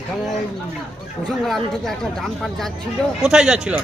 এখানে কুসুমগ্রাম থেকে একটা ডাম্পার যাচ্ছিল। কোথায় যাচ্ছিল?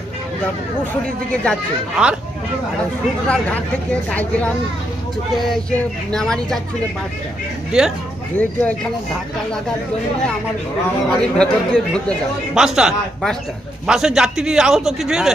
পুরসুরির দিকে যাচ্ছে। আর? সুতরার ঘাট থেকে গাইগ্রাম থেকে এসে মেমারি যাচ্ছিল বাসটা। দিয়ে? যেহেতু এখানে ধাক্কা লাগার জন্য আমার বাড়ির ভেতর দিয়ে ঢুকে যায়। বাসটা? বাসটা। বাসের যাত্রী আহত কিছু হয়েছে?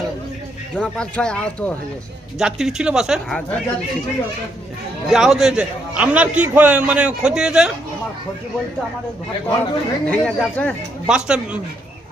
জনা পাঁচ ছয় আহত হয়েছে যাত্রী ছিল বাসে? যাত্রী যে আহত হয়েছে। আপনার কি ক্ষ- মানে ক্ষতি হয়েছে? আমার ক্ষতি বলতে আমার এই ঘরটা ভেঙে গেছে। বাসটা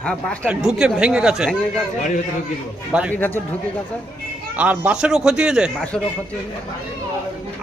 হ্যাঁ বাসটা ঢুকে ভেঙে গেছে? ভেঙে গেছে? বাড়ির ভেতর ঢুকে গেছে। আর বাসেরও ক্ষতি হয়েছে? বাসেরও ক্ষতি হয়েছে।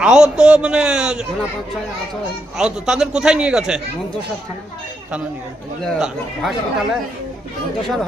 আহত মানে আহত তাদের কোথায় নিয়ে গেছে? মন্তসর থানা। নিয়ে মন্তসর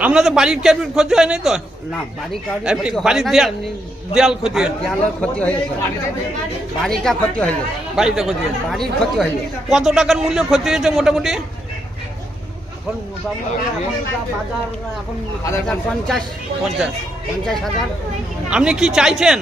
আপনাদের বাড়ির কেউ ক্ষতি হয় নাই তো? না বাড়ির দেয়াল দেয়াল ক্ষতি হয়। দেয়ালের ক্ষতি হয়েছে। বাড়িটা ক্ষতি হয়েছে। বাড়িতে ক্ষতি হয়েছে। বাড়ির ক্ষতি হয়েছে। কত টাকার মূল্য ক্ষতি হয়েছে মোটামুটি? এখন মোটামুটি এখন যা বাজার এখন হাজার পঞ্চাশ। পঞ্চাশ। পঞ্চাশ। হাজার। আপনি কি চাইছেন?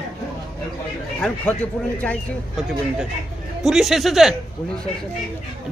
আমি ক্ষতিপূরণ চাইছি। ক্ষতিপূরণ চাইছেন পুলিশ এসেছে? পুলিশ এসেছে।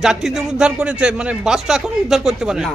যাত্রীদের উদ্ধার করেছে মানে বাসটা এখন উদ্ধার করতে পারে না।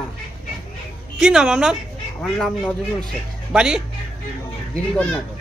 কি নাম আপনার? আমার নাম নজরুল শেখ। বাড়ি? গিরিগঞ্জনগর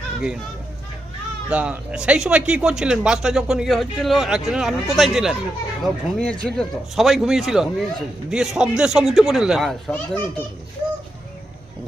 তা সেই সময় কি করছিলেন? বাসটা যখন ইয়ে হচ্ছিল অ্যাক্সিডেন্ট আপনি কোথায় ছিলেন? তো ঘুমিয়েছিল তো। সবাই ঘুমিয়েছিল? ঘুমিয়েছিল। দিয়ে শব্দে সব উঠে পড়লেন? হ্যাঁ সব জনই তো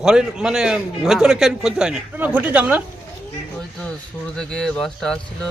ঘরের মানে ভেতরে কেউ ক্ষতি হয় না? ঘটেছে আপনার? ওই তো শুরু থেকে বাসটা আসছিল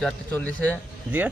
চারটে চল্লিশে। দিয়ে?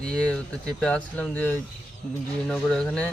দিয়ে তো চেপে আসছিলাম দিয়ে ওই বিজয়নগরে ওখানে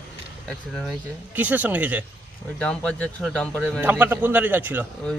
অ্যাক্সিডেন্ট হয়েছে। কিসের সঙ্গে হয়েছে? ওই ডাম্পার যাচ্ছিল ডাম্পারে ডাম্পারটা কোন ধারে যাচ্ছিল? ওই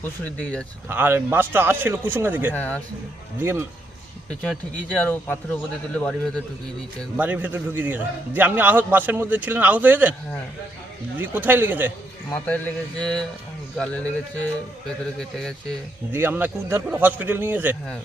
পুকুরির দিকে যাচ্ছিল। আর বাসটা আসছিল কুসুঙ্গা দিকে? হ্যাঁ আসছিল। দিয়ে পেছনে ঠিকইছে আর ও পাথরের উপর তুলে বাড়ির ভেতর ঢুকিয়ে দিয়েছে। বাড়ির ভেতরে ঢুকিয়ে দিয়েছে। দিয়ে আপনি আহত বাসের মধ্যে ছিলেন আহত হয়েছে হ্যাঁ। দিয়ে কোথায় লেগেছে? মাথায় লেগেছে গালে লেগেছে ভেতরে কেটে গেছে। দিয়ে আপনাকে উদ্ধার করে হসপিটাল নিয়ে গেছে? হ্যাঁ।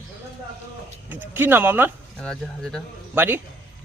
কি নাম আপনার? রাজা হাজরা। বাড়ি?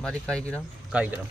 বাড়ি কাইগ্রাম। কাইগ্রাম।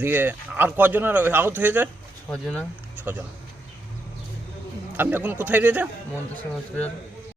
দিয়ে আর কজনের আহত হয়েছে? ছজনা। ছজন। আপনি এখন কোথায় রয়েছেন? মন্তেশ্বর হসপিটাল।